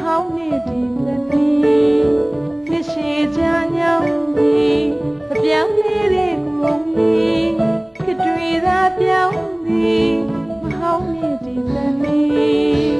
ဟောင်းနေသည်လည်းသည်ဖြစ်ရှိကြညောင်းသည်အပြောင်းလေးတွေကိုသည်ခစ်တွေသာပြောင်းသည်မဟောင်းနေသည်လည်းသည်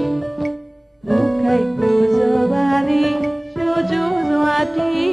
ဘုခိုက်ကိုဇောပါသည်ရှိုးကျိုးစွာတည်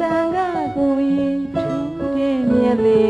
တန်ခါကိုဤထူးတဲ့မြက်လေ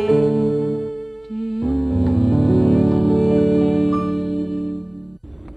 ဒီ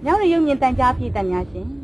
ညောင်ရရုံမြင့်တန်ကြားပြည်တန်များရှင်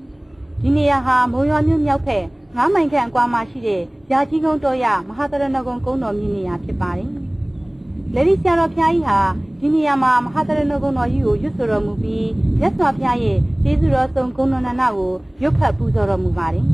ဒီနေရာဟာမုံရွာမြို့မြောက်ဖက်9မိုင်ခန့်အကွာမှာရှိတဲ့ရာကြီးကုန်းတော်ရမဟာတရဏဂုံကုန်းတော်မြင့်နေရာဖြစ်ပါတယ်လေဒီဆရာတော်ဖျားကြီးဟာဒီနေရာမှာမဟာတရဏဂုံတော်ကြီးကိုရွတ်ဆိုတော်မူပြီးမြတ်စွာဘုရားရဲ့ကျေးဇူးတော်ဆုံးဂုဏ်တော်နန္ဒကိုရွတ်ဖတ်ပူဇော်တော်မူပါတယ်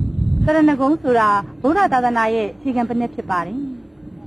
တရဏဂုံဆိုတာဗုဒ္ဓသာသနာရဲ့အခြေခံပနစ်ဖြစ်ပါတယ်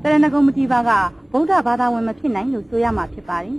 တရဏဂုံမတိပါကဗုဒ္ဓဘာသာဝင်မဖြစ်နိုင်လို့ဆိုရမှာဖြစ်ပါတယ်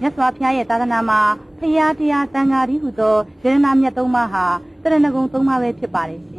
မြတ်စွာဘုရားရဲ့သာသနာမှာဖရာတရားတန်ဃာဒီဟုသောယရဏမြတ်သုံးပါးဟာတရဏဂုံသုံးပါးပဲဖြစ်ပါတယ်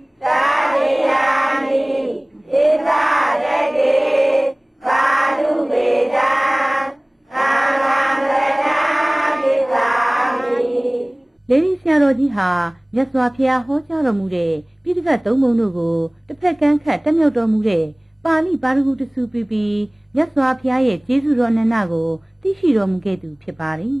လေဒီဆရာတော်ကြီးဟာမြတ်စွာဘုရားဟောကြားတော်မူတဲ့ပိဋကတ်သုံးပုံတို့ကိုတစ်ဖက်ကမ်းခတ်တက်မြောက်တော်မူတဲ့ပါဠိပါရဂုတစုပြီးပြီးမြတ်စွာဘုရားရဲ့ကျေးဇူးတော်နန္ဒကိုသိရှိတော်မူခဲ့သူဖြစ်ပါတယ်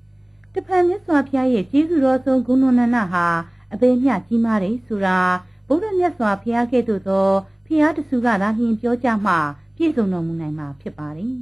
။တစ်ဖက်မြတ်စွာဘုရားရဲ့ကျေးဇူးတော်ဆုံးဂုဏ်တော်နန္ဒဟာအပေမျှကြီးမားတယ်ဆိုတာဗုဒ္ဓမြတ်စွာဘုရားကဲ့သို့သောဘုရားတဆူကသာလျှင်ပြောကြမှပြည့်စုံတော်မူနိုင်မှာဖြစ်ပါတယ်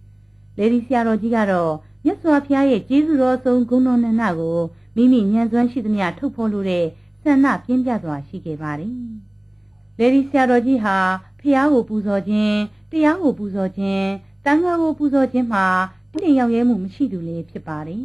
။လေဒီဆရာတော်ကြီးကတော့မြတ်စွာဘုရားရဲ့ကျေးဇူးတော်ဆုံးဂုဏ်တော်နန္ဒကို မိမိဉာဏ်စွမ်းရှိသမျှထုတ်ဖော်လို့တဲ့ဆန္ဒပြင်းပြစွာရှိခဲ့ပါတယ်။လေဒီဆရာတော်ကြီးဟာဖះကိုပူဇော်ခြင်းတရားကိုပူဇော်ခြင်းတန်ခါကိုပူဇော်ခြင်းမှာတင်ရောက်ရဲမှုမရှိသူလေးဖြစ်ပါတယ်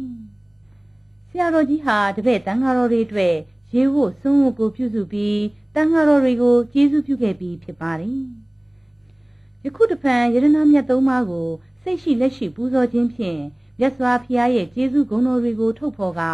။ဆရာတော်ကြီးဟာတပည့်တန်ခါတော်တွေအတွက်ရေဝတ်စွန့်ဝတ်ကိုပြုစုပြီးတန်ဃာတော်တွေကိုကျေးဇူးပြုခဲ့ပြီးဖြစ်ပါတယ်။ယခုတဖန်ယရနာမြတ်သုံးပါးကိုစိတ်ရှိလက်ရှိပူဇော်ခြင်းဖြင့်မြတ်စွာဘုရားရဲ့ကျေးဇူးဂုဏ်တော်တွေကိုထုတ်ဖော်ကာ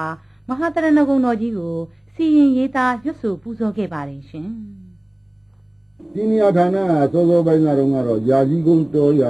မဟာတရဏဂုံတော်ကြီးကိုစီရင်ရေးသားရွတ်ဆိုပူဇော်ခဲ့ပါတယ်ရှင်။ဒီနေရာဌာနကစောစောပိုင်းကတော့ကတော့ယာကြီးကုန်းတော်ရ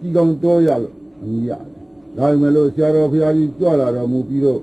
ကြီးကောင်တော်ရလို့အမည်ရတယ်ဒါပေမဲ့လို့ဆရာတော်ဘုရားကြီးကြွလာတော်မူပြီးတော့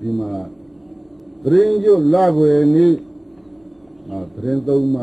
ဒီမှာသရင်ကျွတ်လာွယ်နေ့အာသရင်သုံးမှ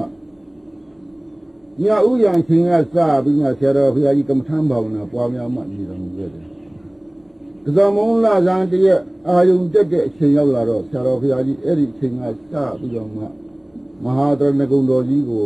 ညဥ်ရံချင်းကစပြီးမှဆရာတော်ဘုရားကြီးကမ္မထမ်းဘာဝနာပွားများမှနေတော်မူခဲ့တယ်ဒ ဇမုံလာဇန်တရက်အာယုံတက်တဲ့အချိန်ရောက်လာတော့ဆရာတော်ဘုရားကြီးအဲ့ဒီအချိန်ကစပြီးတော့မှမဟာတရဏဂုံတော်ကြီးကို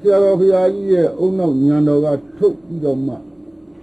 ဆရာတော်ဘုရားကြီးရဲ့အုံနောက်ညံတော်ကထုတ်ပြီးတော့မှ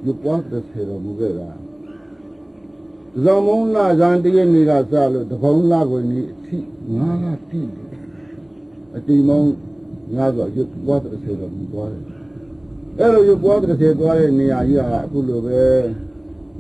ရုပ်ပွားတဲ့ဆယ်တော်မူခဲ့တာဇောင်းမုံလာဇန်တရက်နေကစလို့တပေါင်းလာကိုနေအထိငါးကတိတယ်အတိမောင်းငါးဆိုရုပ်ပွားတဲ့ဆယ်တော်မူသွားတယ်အဲ့လိုရုပ်ပွားတဲ့ဆယ်သွားတဲ့နေရာကြီးကအခုလိုပဲ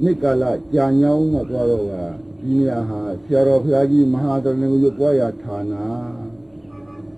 နိကလာကြာညောင်းမှသွားတော့ကဒီနေရာဟာဆရာတော်ဘုရားကြီးမဟာတရဏဂုံရုပ်ပွားရာဌာန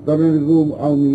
တရဏဂုံအောင်မီ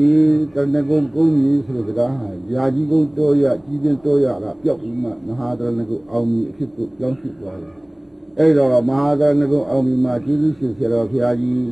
တရဏဂုံကုန်းကြီးဆိုတဲ့စကားဟာယာကြီးကုန်းတော်ရကြီးပြင်းတော်ရကပျောက်ပြီးမှမဟာတရဏဂုံအောင်မီအဖြစ်ကိုပြောင်းဖြစ်သွားတယ်။အဲ့တော့မဟာတရဏဂုံအောင်မီမှာကျေးဇူးရှင်ဆရာတော်ဘုရားကြီး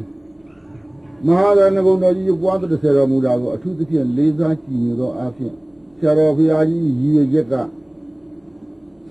မဟာတရဏဂုံတော်ကြီးပွားတဲ့ဆရာတော်မူတာကိုအထူးသဖြင့်လေးစားကြည်ညိုသောအဖြစ်ဆရာတော်ဘုရားကြီးရည်ရွယ်ချက်က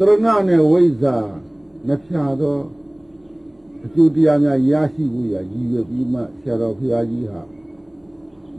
သရဏနဲ့ဝိဇ္ဇာမဖြာသောအကျိုးတရားများရရှိဖို့ရရည်ရွယ်ပြီးမှဆရာတော်ဘုရားကြီးဟာ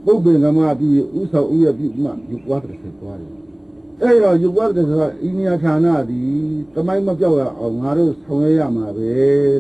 ပုပ္ပေကမပြီးဥဆောင်ဥရပြုမှယူပွားတဲ့ဆက်သွားတယ်။အဲ့တော့ယူပွားတဲ့ဆက်ကအိန္ဒိယဌာနသည်တမိုင်းမပြောက်ရအောင်ငါတို့ဆောင်ရွက်ရမှာပဲ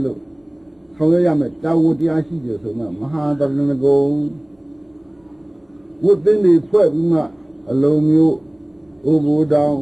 လို့ဆောင်ရွက်ရမယ်တာဝန်တရားရှိတယ်ဆိုမှမဟာတရဏဂုံဝတ်သင်းတွေဖွဲ့ပြီးမှအလုံးမျိုးအိုဘူတောင်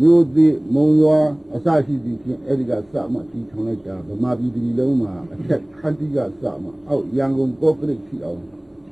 မြို့သည့်မုံရွာအစရှိသည့်ဖြင့်အဲ့ဒီကစမှတည်ထောင်လိုက်တာဗမာပြည်ပြည်လုံးမှာအထက်ခန္တီကစမှအောက်ရန်ကုန်ကော့ကရိတ်ထိအောင်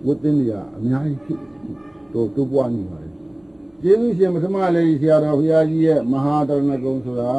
ဝတ်တင်နေရအများကြီးဖြစ်တော့တိုးပွားနေပါလေကျေးဇူးရှင်ပထမလေးဆရာတော်ဘုရားကြီးရဲ့မဟာတရဏဂုံဆိုတာ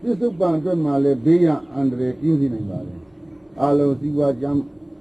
ပြစ္ဆုတ်ပံအတွက်မှလည်းဘေးရန်အန္တရာယ်ကင်းစီနိုင်ပါလေအာလုံးစည်းဝါးကြမ်း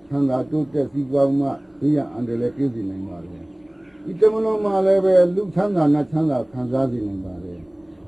ဆန္ဒတိုးတက်စည်းဝါးမှဘေးရန်အန္တရာယ်ကင်းစီနိုင်ပါလေ ဒီတမလုံးမှာလည်းပဲလူချမ်းသာနတ်ချမ်းသာခံစားစီနိုင်ပါလေ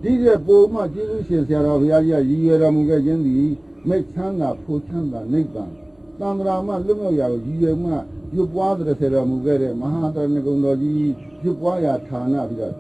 ဒီတဲ့ပုံမှကျေးဇူးရှင်ဆရာတော်ဘုရားကြီးရည်ရွယ်တော်မူခဲ့ခြင်းသည်မိတ်ချမ်းသာဖို့ချမ်းသာနိဗ္ဗာန်တန္တရာမလွတ်မြောက်ရာကိုရည်ရွယ်မှပြုပွားတဲ့ဆရာတော်မူခဲ့တဲ့မဟာတရဏဂုံတော်ကြီးပြုပွားရာဌာနပြီးတော့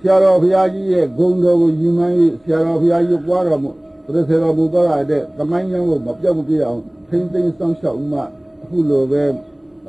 ဆရာတော်ဘုရားကြီးရဲ့ဂုံတော်ကိုယူမှန်း၍ဆရာတော်ဘုရားကြီးပွားတော်မူတဲ့ဆရာတော်မူတော့ရတဲ့တမိုင်းရောင်းကိုမပြောက်မပြည့်အောင်ထိမ့်သိမ်းဆောင်ရှောက်မှအခုလိုပဲ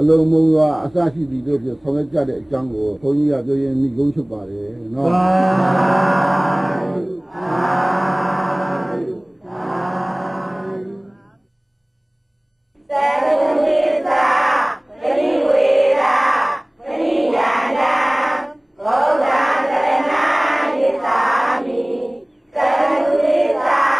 အလုံးမုံရွာအစရှိသည်တို့ပြဆောင်ရွက်ကြတဲ့အကြောင်းကိုဘုန်းကြီးကပြောရင်မိကုန်းချုပ်ပါတယ်နော်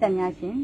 သက်များရှင်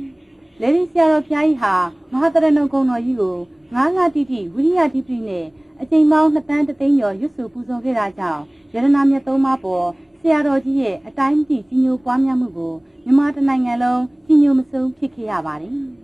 လေဒီဆရာတော်ဖျားကြီးဟာမဟာတရဏဂုံတော်ကြီးကိုငါးလတိတိဝိရိယတိပိနဲ့အချိန်ပေါင်း2တန်းတသိန်းကျော်ရွတ်ဆိုပူဇော်ခဲ့တာကြောင့်ယရနာမြတ်သုံးပါးပေါ်ဆရာတော်ကြီးရဲ့အတိုင်းအတိကြီးညိုပွားများမှုကိုမြန်မာတနိုင်ငံလုံးကြီးညိုမဆုံးဖြစ်ခဲ့ရပါတယ်အ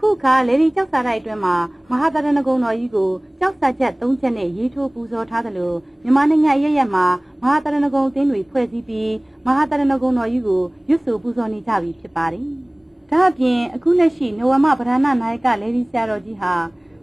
ခုခါလေဒီကြောက်စာတိုက်အတွင်းမှာမဟာတရဏဂုံတော်ကြီးကိုကြောက်စာချက်၃ချက်နဲ့ရေးထိုးပူဇော်ထားသလိုမြန်မာနိုင်ငံရဲ့ရက်မှာမဟာတရဏဂုံအသင်းတွေဖွဲ့စည်းပြီးမဟာတရဏဂုံတော်ကြီးကိုရွတ်ဆိုပူဇော်နေကြပြီဖြစ်ပါတယ်။ဒါအပြင်အခုလက်ရှိနဝမဗဒနာနာယကလေဒီဆရာတော်ကြီးဟာ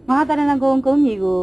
မဟာတရဏဂုံကုန်းမြေကို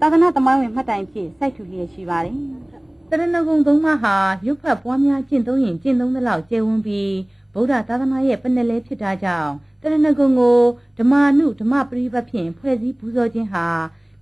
သာသနာသမိုင်းဝင်မှတ်တိုင်ဖြစ်စိုက်ထူလျက်ရှိပါတယ်။တရဏဂုံသုံးပါးဟာရုပ်ဖတ်ပွားများကျင့်သုံးရင်ကျင့်သုံးသလောက်ကျယ်ဝန်းပြီးဗုဒ္ဓသာသနာရဲ့ပနယ်လဲဖြစ်တာကြောင့် တရဏဂုံကိုဓမ္မနုဓမ္မပရိပတ်ဖြင့်ဖွဲ့စည်းပူဇော်ခြင်းဟာ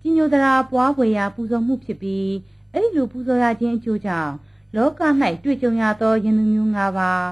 ကြီးညိုသရာပွားဝေရာပူဇော်မှုဖြစ်ပြီးအဲ့ဒီလိုပူဇော်ရခြင်းအကျိုးကြောင့်လောက၌တွေ့ကြုံရသောယဉ်သူမျိုး၅ပါး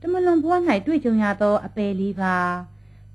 တမလွန်ဘဝ၌တွေ့ကြုံရသောအပယ်လေးပါး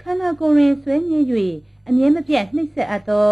ခန္ဓာကိုယ်တွင်ဆွဲမြဲ၍အမြဲမပြတ်နှိမ့်ဆက်အပ်သော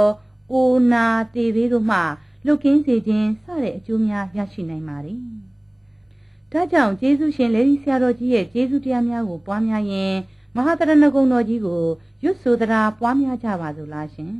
အိုနာတေဘေးတို့မှလွတ်ကင်းစေခြင်းစတဲ့အကျိုးများရရှိနိုင်ပါသည်။ဒါကြောင့်ကျေးဇူးရှင်လေဒီဆရာတော်ကြီးရဲ့ကျေးဇူးတရားများကိုပွားများရင် မဟာတရဏဂုံတော်ကြီးကိုရွတ်ဆိုသရာပွားများကြပါစို့လားရှင်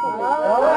ဟုတ်ပါဘူး